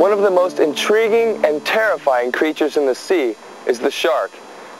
One of the most intriguing and terrifying creatures in the sea is the shark.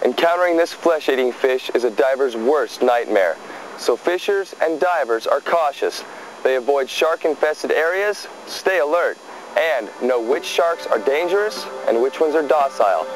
Encountering this flesh-eating fish is a diver's worst nightmare. So fishers and divers are cautious. They avoid shark-infested areas, stay alert, and know which sharks are dangerous and which ones are docile.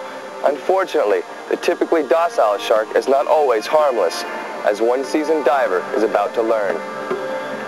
Unfortunately, the typically docile shark is not always harmless, as one seasoned diver is about to learn.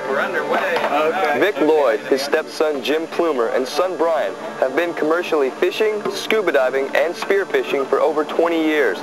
We're underway. Okay. Vic Lloyd, his stepson Jim Plumer, and son Brian have been commercially fishing, scuba diving, and spearfishing for over 20 years.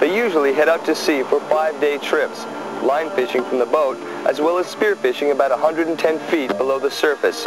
They usually head out to sea for five-day trips, line fishing from the boat, as well as spearfishing about 110 feet below the surface.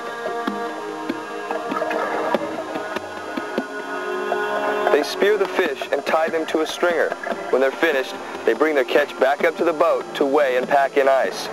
They spear the fish and tie them to a stringer. When they're finished, they bring their catch back up to the boat to weigh and pack in ice.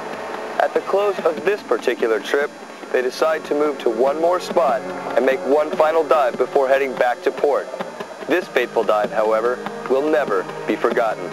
At the close of this particular trip, they decide to move to one more spot and make one final dive before heading back to port. This fateful dive, however, will never be forgotten.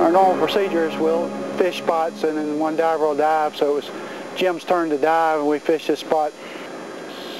Our normal procedure is we'll fish spots and then one diver will dive, so it was Jim's turn to dive and we fished this spot.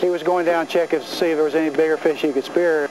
He was going down checking to see if there was any bigger fish he could spear.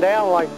Down like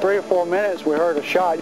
three or four minutes, we heard a shot.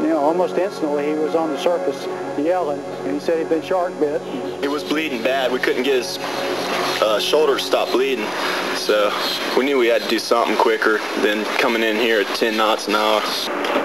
You know, almost instantly he was on the surface yelling, and he said he'd been shark bit. It was bleeding bad. We couldn't get his uh, shoulder to stop bleeding, so we knew we had to do something quicker than coming in here at 10 knots an hour.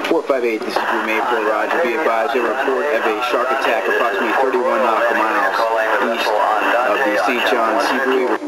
458, this is Drew Mayfield, Roger. Be advised, a report of a shark attack approximately 31 nautical miles east of the St. John Seabuoy same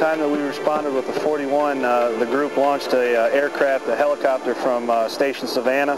time that we responded with the 41, uh, the group launched a uh, aircraft, a helicopter from uh, Station Savannah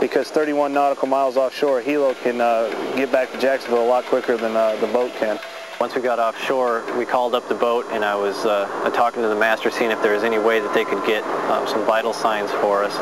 because 31 nautical miles offshore, a helo can uh, get back to Jacksonville a lot quicker than uh, the boat can. Once we got offshore, we called up the boat and I was uh, talking to the master seeing if there was any way that they could get um, some vital signs for us.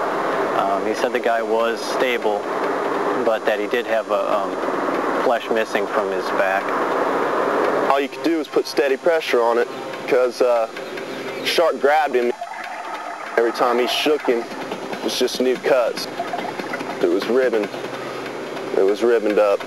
Um, he said the guy was stable, but that he did have a um, flesh missing from his back. All you could do was put steady pressure on it because uh, shark grabbed him. Every time he shook him, it was just new cuts. It was ribbon. It was ribboned up.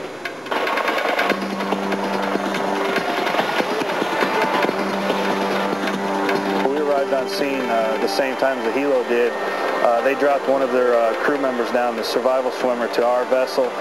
We arrived on scene uh, the same time as the helo did. Uh, they dropped one of their uh, crew members down, the survival swimmer, to our vessel.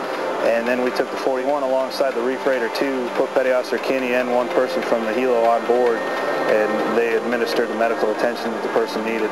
And then we took the 41 alongside the Reef Raider 2, put Petty Officer Kinney and one person from the helo on board and they administered the medical attention that the person needed.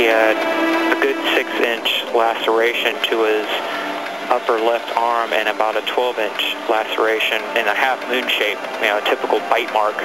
He had a good six-inch laceration to his upper left arm and about a 12-inch laceration in a half moon shape, you know, a typical bite mark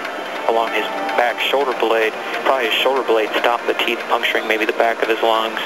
along his back shoulder blade. Probably his shoulder blade stopped the teeth puncturing maybe the back of his lungs.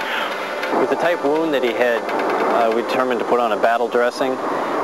With the type wound that he had, uh, we determined to put on a battle dressing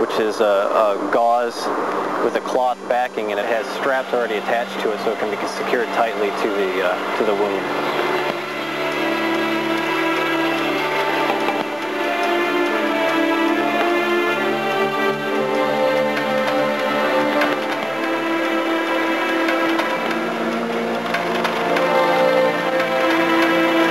which is a, a, gauze with a cloth backing and it has straps already attached to it so it can be secured tightly to the, uh, to the wound.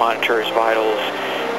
Monitor his vitals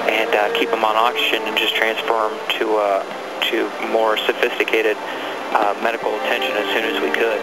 and uh, keep him on oxygen and just transfer him to, uh, to more sophisticated uh, medical attention as soon as we could.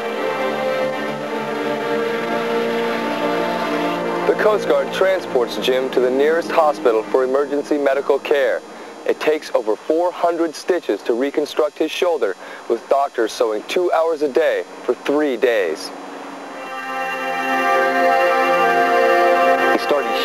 The Coast Guard transports Jim to the nearest hospital for emergency medical care. It takes over 400 stitches to reconstruct his shoulder, with doctors sewing two hours a day for three days.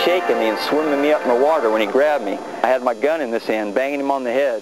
Shaking me and swimming me up in the water when he grabbed me. I had my gun in this hand, banging him on the head.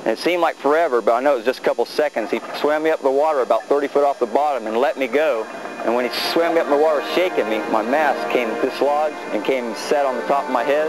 And it seemed like forever, but I know it was just a couple seconds. He swam me up the water about 30 foot off the bottom and let me go. And when he swam me up in the water shaking me, my mask came dislodged and came set on the top of my head.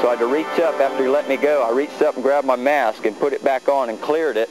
So I had to reach up after he let me go. I reached up and grabbed my mask and put it back on and cleared it.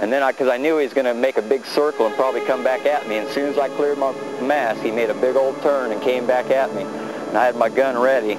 And then I, because I knew he was going to make a big circle and probably come back at me. And as soon as I cleared my mask, he made a big old turn and came back at me. And I had my gun ready.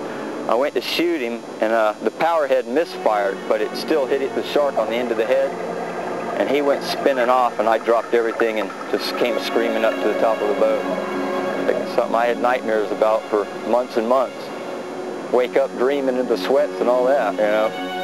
I went to shoot him, and uh, the power head misfired, but it still hit the shark on the end of the head. And he went spinning off, and I dropped everything and just came screaming up to the top of the boat. Like something I had nightmares about for months and months. Wake up dreaming in the sweats and all that, you know.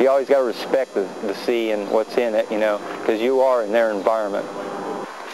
you always got to respect the, the sea and what's in it, you know, because you are in their environment.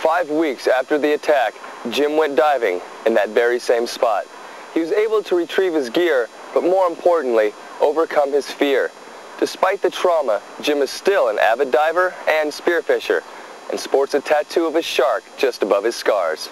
Five weeks after the attack, Jim went diving in that very same spot. He was able to retrieve his gear, but more importantly, overcome his fear. Despite the trauma, Jim is still an avid diver and spearfisher, and sports a tattoo of a shark just above his scars.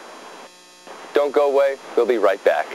Don't go away, we'll be right back.